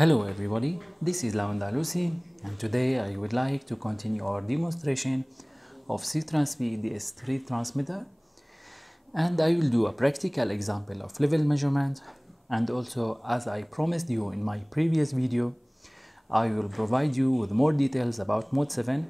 Hello everybody, this is Lawan Dalusi and today I would like to continue our demonstration of SITRANS P DS3 transmitter. And I will do a practical example of level measurement. And also as I promised you in my previous video I will provide you with more details about mode 7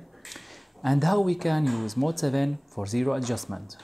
and how we can use mode 7 for zero adjustment.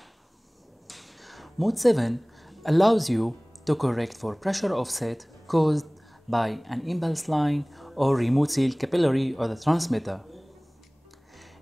Mode 7 allows you to correct for pressure offset caused by an impulse line or remote seal capillary or the transmitter.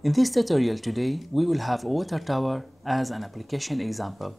In this tutorial today, we will have a water tower as an application example.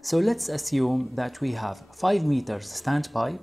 So let's assume that we have 5 meters standpipe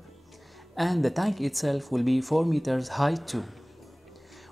and the tank itself will be 4 meters high too.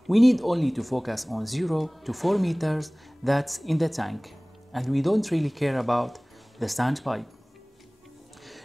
We need only to focus on 0 to 4 meters that's in the tank and we don't really care about the standpipe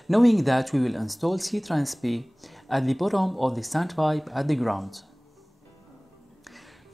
knowing that we will install SITRANS P at the bottom of the standpipe at the ground.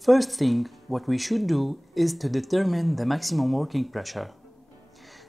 First thing, what we should do is to determine the maximum working pressure.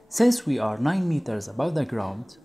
Since we are 9 meters above the ground,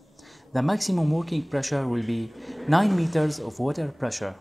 the maximum working pressure will be 9 meters of water pressure.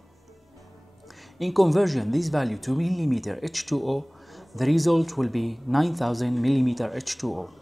In conversion this value to millimeter H2O, the result will be 9000 millimeter H2O.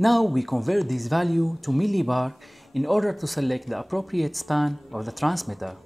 Now we convert this value to millibar in order to select the appropriate span of the transmitter.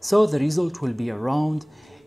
So the result will be around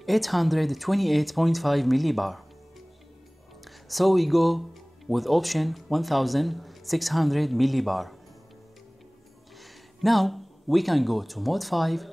828.5 millibar. So we go with option 1600 millibar. Now we can go to mode 5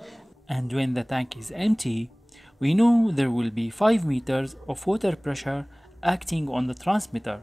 and when the tank is empty, we know there will be 5 meters of water pressure acting on the transmitter.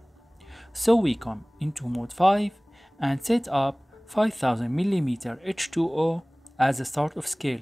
So we come into mode 5 and set up 5000 mm H2O as a start of scale.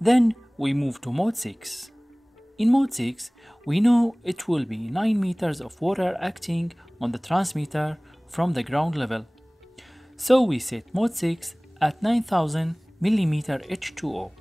Then we move to mode 6. In mode 6, we know it will be 9 meters of water acting on the transmitter from the ground level. So we set mode 6 at 9000 mm H2O.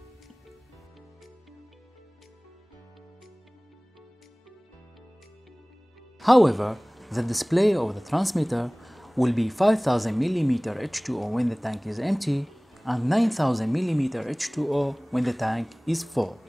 However, the display of the transmitter will be 5000 mm H2O when the tank is empty and 9000 mm H2O when the tank is full.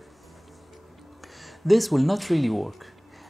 This will not really work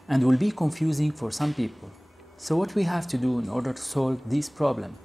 and will be confusing for some people. So what we have to do in order to solve this problem?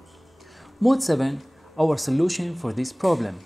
Mode 7, our solution for this problem.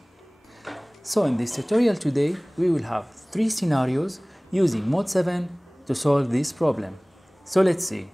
So in this tutorial today, we will have three scenarios using Mode 7 to solve this problem. So let's see.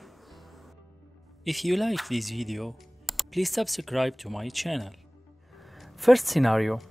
If you like this video, please subscribe to my channel. First scenario.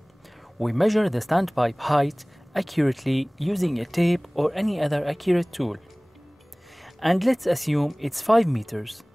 We measure the standpipe height accurately using a tape or any other accurate tool. And let's assume it's 5 meters.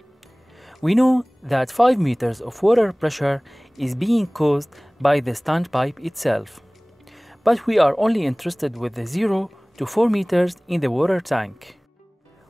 We know that 5 meters of water pressure is being caused by the standpipe itself. But we are only interested with the 0 to 4 meters in the water tank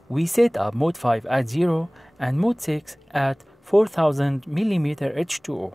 we set up mode 5 at 0 and mode 6 at 4000 mm H2O,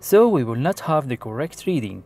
so we will not have the correct reading.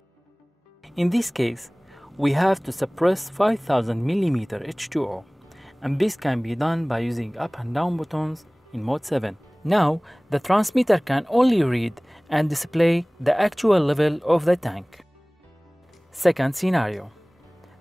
In this case, we have to suppress 5000 mm H2O, and this can be done by using up and down buttons in mode 7. Now, the transmitter can only read and display the actual level of the tank. Second scenario.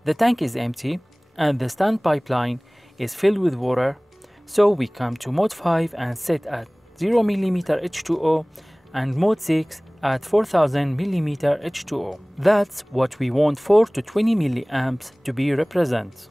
The tank is empty and the stand line is filled with water so we come to mode 5 and set at 0 mm H2O and mode 6 at 4000 mm H2O. That's what we want 4 to 20 milliamps to be represent.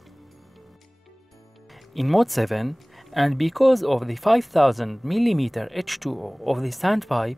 In mode 7, and because of the 5000 mm H2O of the standpipe,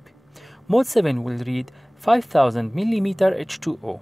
mode 7 will read 5000 mm H2O.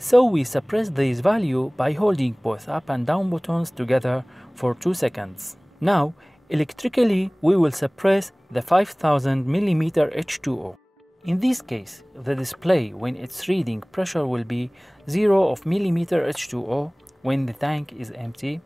So we suppress this value by holding both up and down buttons together for 2 seconds. Now, electrically we will suppress the 5000 mm H2O. In this case, the display when it's reading pressure will be 0 of millimeter H2O when the tank is empty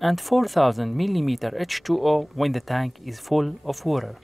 and 4000 millimeter H2O when the tank is full of water.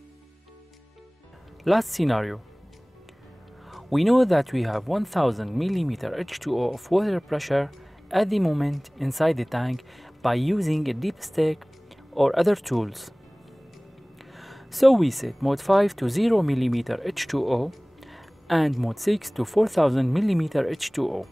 Last scenario, we know that we have 1000 mm H2O of water pressure at the moment inside the tank by using a dipstick or other tools. So we set mode 5 to 0 mm H2O and mode 6 to 4000 mm H2O.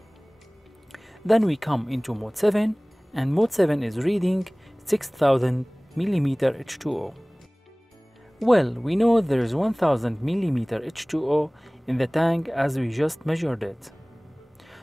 Then we come into mode 7 and mode 7 is reading 6000 mm H2O. Well, we know there is 1000 millimeter H2O in the tank as we just measured it.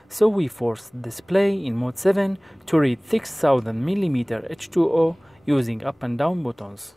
So we force display in mode 7 to read 6000 millimeter H2O using up and down buttons.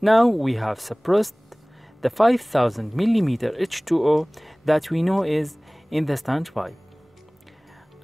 Now we have suppressed the 5000 millimeter H2O that we know is in the standpipe.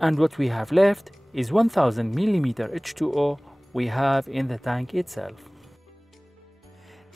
And what we have left is 1000 millimeter H2O we have in the tank itself.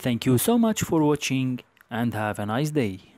Thank you so much for watching and have a nice day.